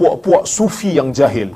puak-puak sufi yang jahil.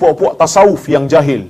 Puak-puak tasawuf yang jahil.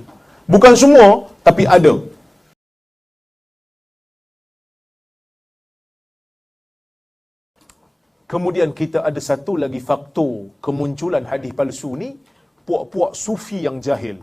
Bukan semua, tapi ada. Kemudian kita ada satu lagi faktor kemunculan hadis palsu ni, puak-puak sufi yang jahil.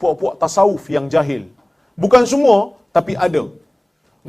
Puak-puak tasawuf yang jahil. Bukan semua, tapi ada.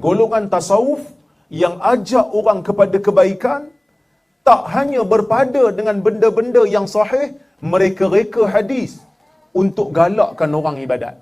Golongan tasawuf yang ajak orang kepada kebaikan, tak hanya berpada dengan benda-benda yang sahih, mereka reka hadis untuk galakkan orang ibadat.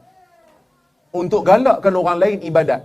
Untuk galakkan orang lain ibadat.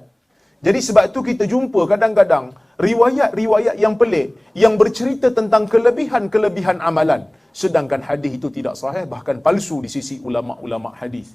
Jadi sebab tu kita jumpa kadang-kadang riwayat-riwayat yang pelik yang bercerita tentang kelebihan-kelebihan amalan sedangkan hadis itu tidak sahih bahkan palsu di sisi ulama-ulama hadis.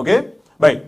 Okey? Baik.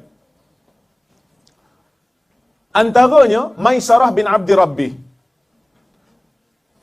Antaranya Maisarah bin Abdi Rabbih.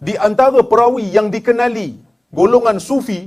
Di antara perawi yang dikenali golongan sufi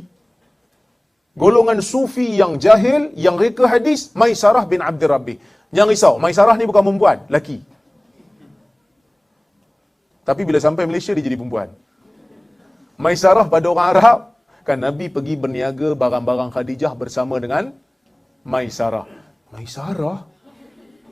golongan sufi yang jahil yang reka hadis Maisarah bin Abdi Rabbih. Jangan risau, Maisarah ni bukan perempuan, laki. Tapi bila sampai Malaysia dia jadi perempuan. Maisarah pada orang Arab, kan Nabi pergi berniaga barang-barang Khadijah bersama dengan Maisarah. Maisarah?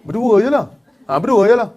Berdua je lah. Ha, berdua je lah.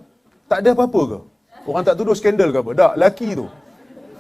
Tak ada apa-apa ke? Orang tak tuduh skandal ke apa? Tak, laki tu.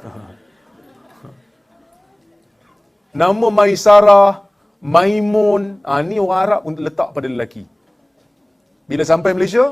Nama Maisarah, Maimun, ha, ni orang Arab untuk letak pada lelaki. Bila sampai Malaysia,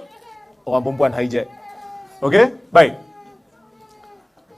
orang perempuan hijack. Okey? Baik.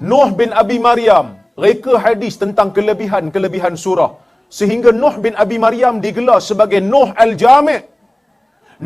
Nuh bin Abi Maryam reka hadis tentang kelebihan-kelebihan surah sehingga Nuh bin Abi Maryam digelar sebagai Nuh Al-Jami'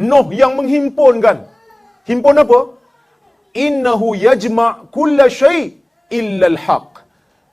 Nuh yang menghimpunkan himpun apa innahu yajma' kulla syai' illa al-haq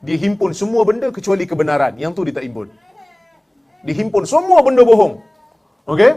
dia himpun semua benda kecuali kebenaran. Yang tu dia tak himpun. Dihimpun semua benda bohong. Okey?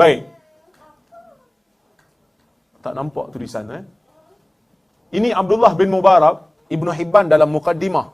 Baik. Tak nampak tulisan eh? Ini Abdullah bin Mubarak Ibnu Hibban dalam mukaddimah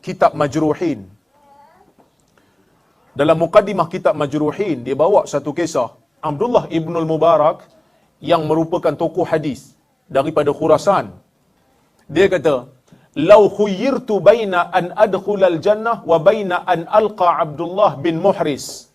kitab Majruhin. Dalam mukaddimah kitab Majruhin, dia bawa satu kisah. Abdullah Ibnu Mubarak yang merupakan tokoh hadis daripada Khurasan. Dia kata, "Lau khuyyirtu baina an adkhulal jannah wa baina an alqa Abdullah bin Muhris."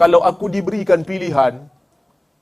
Kalau aku diberikan pilihan,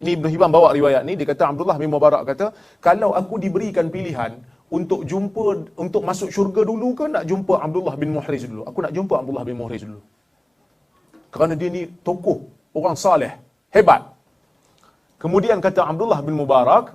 ini Ibnu Hibban bawa riwayat ni, dia kata Abdullah bin Mubarak kata, "Kalau aku diberikan pilihan untuk jumpa untuk masuk syurga dulu ke nak jumpa Abdullah bin Muhriz dulu? Aku nak jumpa Abdullah bin Muhriz dulu. Kerana dia ni tokoh, orang saleh, hebat. Kemudian kata Abdullah bin Mubarak,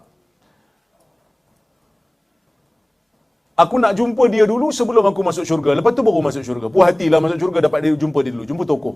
Aku nak jumpa dia dulu sebelum aku masuk syurga. Lepas tu baru masuk syurga. Puas hatilah masuk syurga dapat dia jumpa dia dulu. Jumpa tokoh.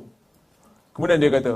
Kemudian dia kata,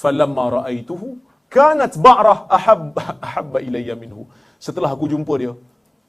"Falamma ra'aituhu kanat ba'rah ahab ahabba ilayya minhu." Setelah aku jumpa dia,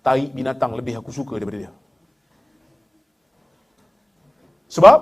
tahi binatang lebih aku suka daripada dia. Sebab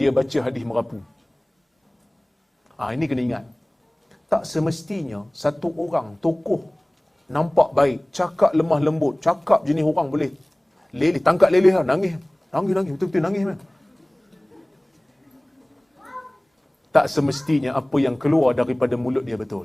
dia baca hadis merapu. Ah ini kena ingat. Tak semestinya satu orang tokoh nampak baik, cakap lemah lembut, cakap jenis orang boleh leleh, tangkap leleh lah, nangis. Nangis, nangis, betul-betul nangis. Man. Tak semestinya apa yang keluar daripada mulut dia betul.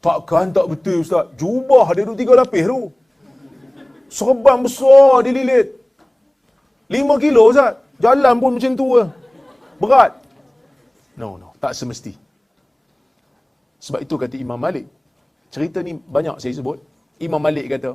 Takkan tak betul Ustaz. Jubah dia duduk tiga lapis tu. Serban besar dililit. Lima kilo Ustaz. Jalan pun macam tu lah. Berat. No, no. Tak semesti. Sebab itu kata Imam Malik. Cerita ni banyak saya sebut. Imam Malik kata,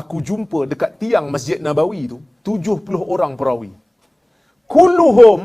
Aku jumpa dekat tiang Masjid Nabawi tu, 70 orang perawi. Kulluhum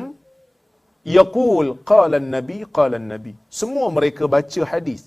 Yaqul qala nabi qala nabi. Semua mereka baca hadis.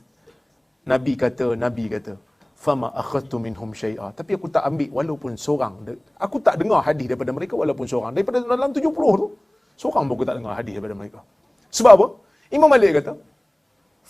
Nabi kata, Nabi kata, fama akhadtu minhum syai'a. Tapi aku tak ambil walaupun seorang. Aku tak dengar hadis daripada mereka walaupun seorang. Daripada dalam 70 tu, seorang pun aku tak dengar hadis daripada mereka. Sebab apa? Imam Malik kata,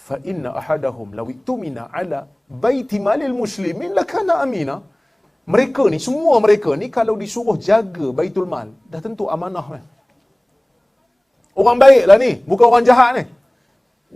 fa inna ahadahum law itumina ala baiti malil muslimin lakana amina. Mereka ni, semua mereka ni kalau disuruh jaga baitul mal, dah tentu amanah kan. Orang baik lah ni, bukan orang jahat ni.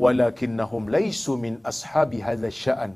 Walakinnahum laisu min ashabi hadha sya'an.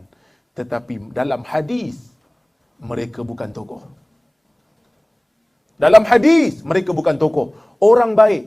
Tetapi dalam hadis mereka bukan tokoh. Dalam hadis mereka bukan tokoh. Orang baik.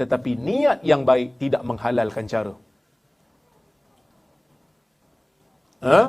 Tetapi niat yang baik tidak menghalalkan cara. Ha?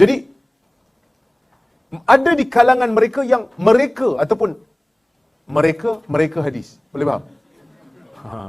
Jadi, Ada di kalangan mereka yang mereka ataupun mereka mereka hadis. Boleh faham? Ha.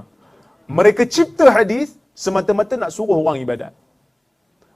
Mereka cipta hadis semata-mata nak suruh orang ibadat.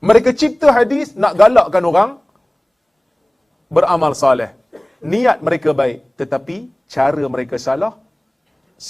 Mereka cipta hadis nak galakkan orang beramal saleh. Niat mereka baik tetapi cara mereka salah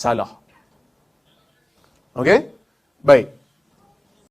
salah. Okey? Baik.